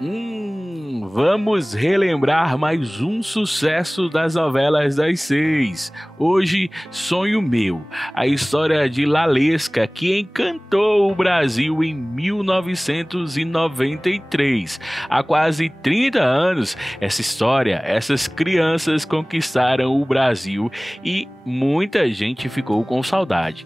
嗯。Vamos relembrar mais um sucesso das novelas das seis. Hoje, Sonho Meu, a história de Lalesca que encantou o Brasil em 1993. Há quase 30 anos, essa história, essas crianças conquistaram o Brasil e muita gente ficou com saudade.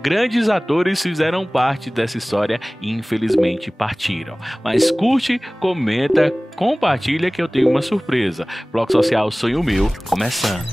Grandes atores fizeram parte dessa história e infelizmente partiram. Mas curte, comenta compartilha que eu tenho uma surpresa. Bloco Social Sonho Meu, começando.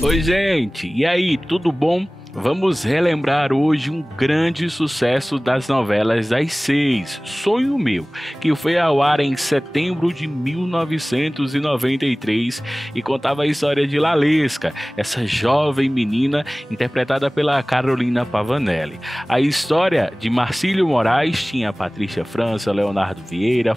Oi, gente, e aí, tudo bom? Vamos relembrar hoje um grande sucesso das novelas das seis, Sonho Meu, que foi ao ar em setembro de 1993 e contava a história de Lalesca, essa jovem menina interpretada pela Carolina Pavanelli. A história de Marcílio Moraes tinha Patrícia França, Leonardo Vieira,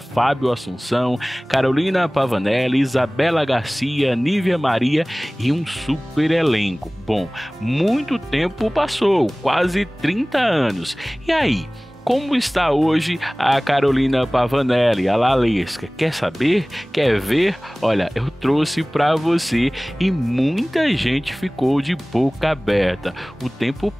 Fábio Assunção, Carolina Pavanelli, Isabela Garcia, Nívia Maria e um super elenco. Bom, muito tempo tempo passou, quase 30 anos. E aí? Como está hoje a Carolina Pavanelli, a Lalesca? Quer saber? Quer ver? Olha, eu trouxe para você e muita gente ficou de boca aberta. O tempo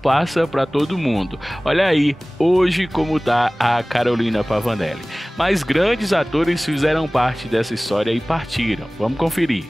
passa para todo mundo. Olha aí, hoje como tá a Carolina Pavanelli. Mas grandes atores fizeram parte dessa história e partiram. Vamos conferir.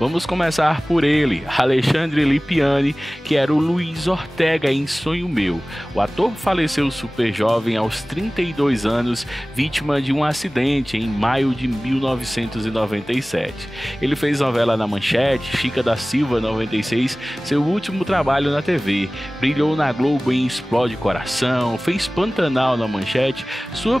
Vamos começar por ele, Alexandre Lipiani, que era o Luiz Ortega em Sonho Meu. O ator faleceu super jovem aos 32 anos, vítima de um acidente em maio de 1997. Ele fez novela na Manchete, Chica da Silva 96, seu último trabalho na TV. Brilhou na Globo em Explode Coração, fez Pantanal na Manchete. Sua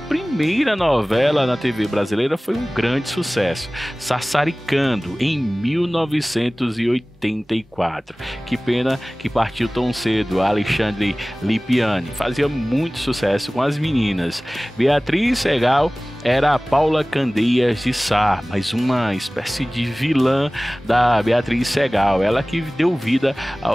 primeira novela na TV brasileira foi um grande sucesso, Sassaricando, em 19 1984. Que pena que partiu tão cedo Alexandre Lipiani. Fazia muito sucesso com as meninas. Beatriz Segal era a Paula Candeias de Sá, mais uma espécie de vilã da Beatriz Segal, ela que deu vida a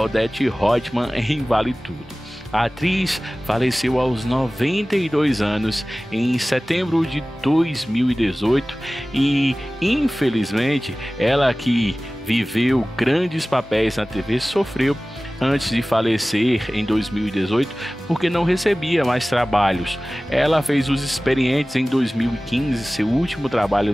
Odete Reutemann em Vale Tudo. A atriz faleceu aos 92 anos em setembro de 2018 e, infelizmente, ela que viveu grandes papéis na TV sofreu antes de falecer em 2018 porque não recebia mais trabalhos. Ela fez os experientes em 2015, seu último trabalho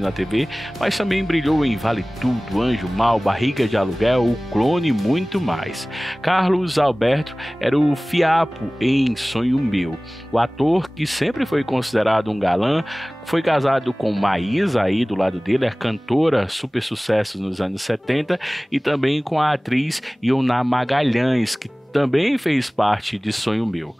na TV, mas também brilhou em Vale Tudo, Anjo Mal, Barriga de Aluguel, O Clone e muito mais. Carlos Alberto era o fiapo em Sonho Meu. O ator que sempre foi considerado um galã, foi casado com Maísa aí do lado dele, é cantora super sucesso nos anos 70 e também com a atriz Ioná Magalhães Que também fez parte de Sonho Meu.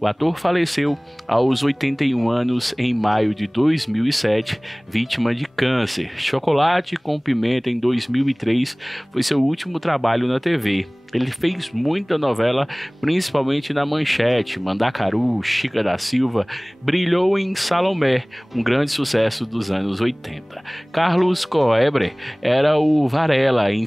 O ator faleceu aos 81 anos em maio de 2007, vítima de câncer. Chocolate com Pimenta em 2003 foi seu último trabalho na TV. Ele fez muita novela, principalmente na Manchete, Mandacaru, Chica da Silva, brilhou em Salomé, um grande sucesso dos anos 80. Carlos Coebre era o Varela em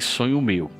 Sonho Meu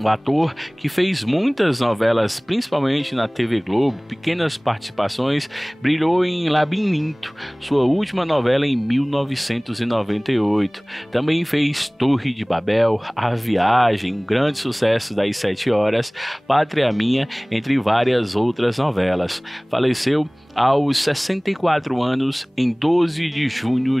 um ator que fez muitas novelas, principalmente na TV Globo, pequenas participações, brilhou em Labirinto, sua última novela em 1998. Também fez Torre de Babel, A Viagem, um grande sucesso das sete horas, Pátria Minha, entre várias outras novelas. Faleceu aos 64 anos em 12 de junho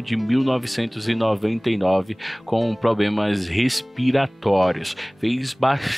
de 1999 com problemas respiratórios. Fez bastante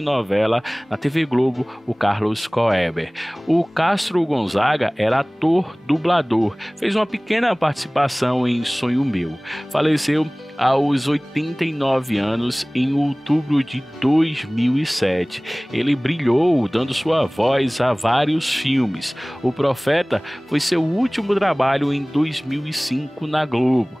novela na TV Globo, o Carlos Coeber. O Castro Gonzaga era ator dublador, fez uma pequena participação em Sonho Meu. Faleceu aos 89 anos em outubro de 2007. Ele brilhou dando sua voz a vários filmes. O Profeta foi seu último trabalho em 2005 na Globo.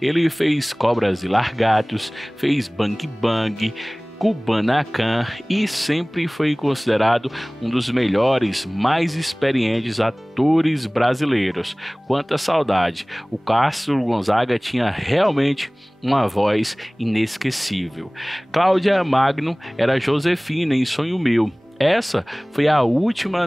Ele fez Cobras e Largatos, fez Bang Bang, Kubanacan e sempre foi considerado um dos melhores, mais experientes atores brasileiros. Quanta saudade! O Castro Gonzaga tinha realmente uma voz inesquecível. Cláudia Magno era Josefina em Sonho Meu Essa foi a última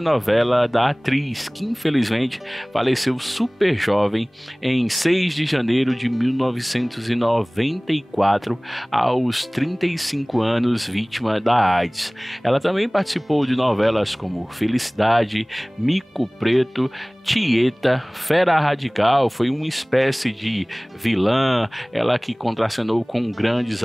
novela da atriz, que infelizmente faleceu super jovem em 6 de janeiro de 1994, aos 35 anos, vítima da AIDS. Ela também participou de novelas como Felicidade, Mico Preto, Tieta, Fera Radical, foi uma espécie de vilã, ela que contracenou com grandes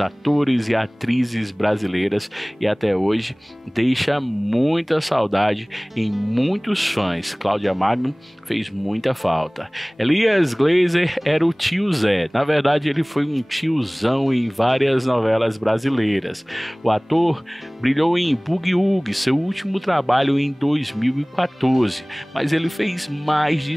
atores e atrizes brasileiras e até hoje deixa muita saudade em muitos fãs. Cláudia Magno fez muita falta. Elias Glazer era o tio Zé. Na verdade, ele foi um tiozão em várias novelas brasileiras. O ator brilhou em Boogie Woogie, seu último trabalho em 2014, mas ele fez mais de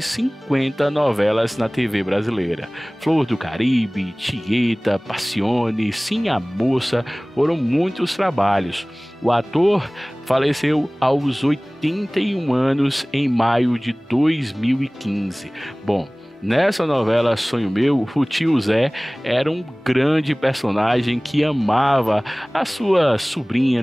50 novelas na TV brasileira. Flor do Caribe, Tieta, Passione, Sim a Moça, foram muitos trabalhos. O ator faleceu aos 81 anos em maio de 2015. Bom, Nessa novela Sonho Meu, o tio Zé era um grande personagem que amava a sua sobrinha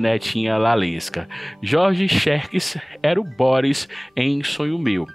netinha Lalesca. Jorge Xerxes era o Boris em Sonho Meu.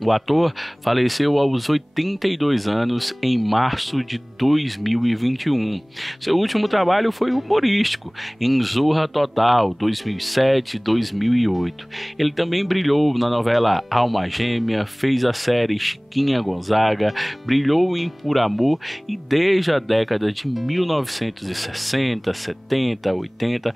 O ator faleceu aos 82 anos em março de 2021. Seu último trabalho foi humorístico, em Zorra Total, 2007-2008. Ele também brilhou na novela Alma Gêmea, fez a série Chiquinha Gonzaga, brilhou em Por Amor e desde a década de 1960, 70, 80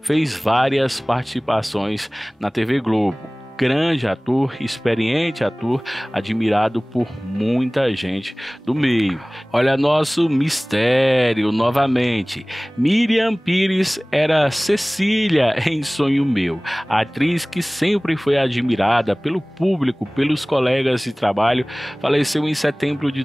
fez várias participações na TV Globo grande ator, experiente ator, admirado por muita gente do meio. Olha nosso mistério novamente. Miriam Pires era Cecília em Sonho Meu, atriz que sempre foi admirada pelo público, pelos colegas de trabalho, faleceu em setembro de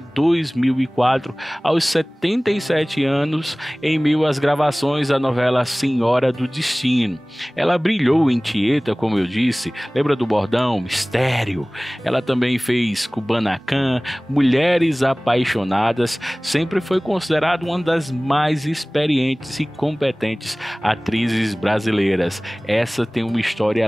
2004, aos 77 anos, em meio às gravações da novela Senhora do Destino. Ela brilhou em Tieta, como eu disse, lembra do bordão, mistério. Ela também fez Kubanacan, Mulheres Apaixonadas, sempre foi considerada uma das mais experientes e competentes atrizes brasileiras. Essa tem uma história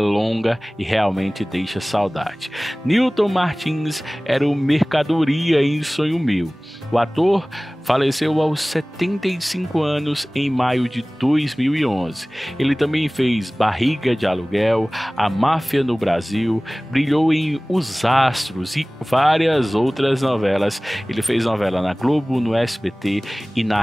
longa e realmente deixa saudade. Newton Martins era o mercadoria em Sonho Meu. O ator faleceu aos 75 anos em maio de 2011. Ele também fez Barriga de Aluguel, A Máfia no Brasil, brilhou em Os Astros e várias outras novelas. Ele fez novela na Globo, no SBT e na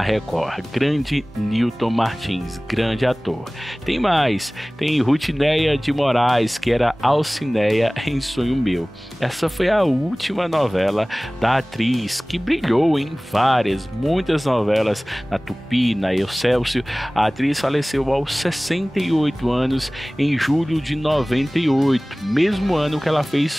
Record. Grande Newton Martins, grande ator. Tem mais, tem Rutineia de Moraes, que era Alcineia em Sonho Meu. Essa foi a última novela da atriz que brilhou em várias, muitas novelas na Tupi, na Excelsior. A atriz faleceu aos 68 anos em julho de 98, mesmo ano que ela fez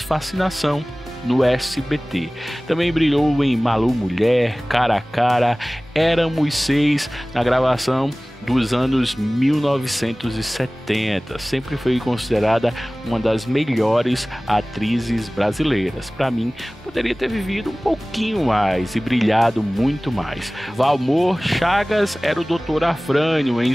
Fascinação no SBT. Também brilhou em Malu Mulher, Cara a Cara, Éramos Seis na gravação dos anos 1970. Sempre foi considerada uma das melhores atrizes brasileiras. Para mim, poderia ter vivido um pouquinho mais e brilhado muito mais. Valmor Chagas era o Dr. Afrânio em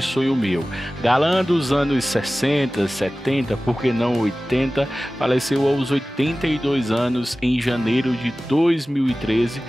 Sonho Meu. Galã dos anos 60, 70, por que não 80, faleceu aos 82 anos em janeiro de 2013,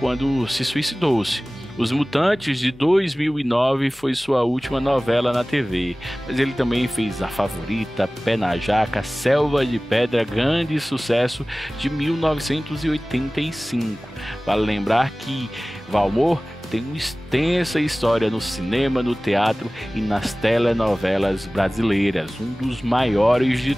quando se suicidou-se. Os Mutantes de 2009 foi sua última novela na TV, mas ele também fez A Favorita, Pé na Jaca, Selva de Pedra, grande sucesso de 1985. Vale lembrar que Valmor tem uma extensa história no cinema, no teatro e nas telenovelas brasileiras, um dos maiores de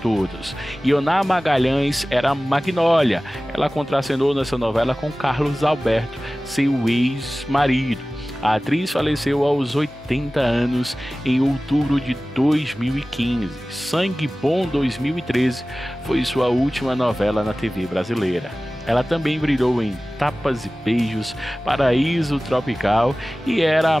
todos. Ioná Magalhães era Magnólia. Ela contracenou nessa novela com Carlos Alberto, seu ex-marido. A atriz faleceu aos 80 anos em outubro de 2015. Sangue Bom 2013 foi sua última novela na TV brasileira. Ela também brilhou em Tapas e Beijos, Paraíso Tropical e era a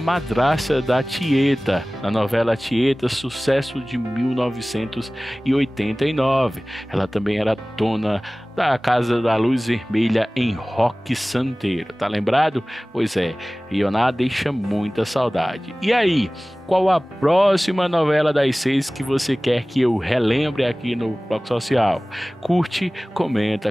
madrasta da Tieta, na novela Tieta, sucesso de 1989. Ela também era dona da Casa da Luz Vermelha em Roque Santeiro. Tá lembrado? Pois é, Ioná deixa muita saudade. E aí, qual a próxima novela das seis que você quer que eu relembre aqui no Bloco Social? Curte, comenta,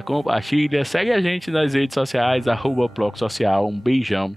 compartilha, segue a gente nas redes sociais, arroba Bloco Social. Um beijão.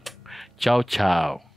Tchau, tchau.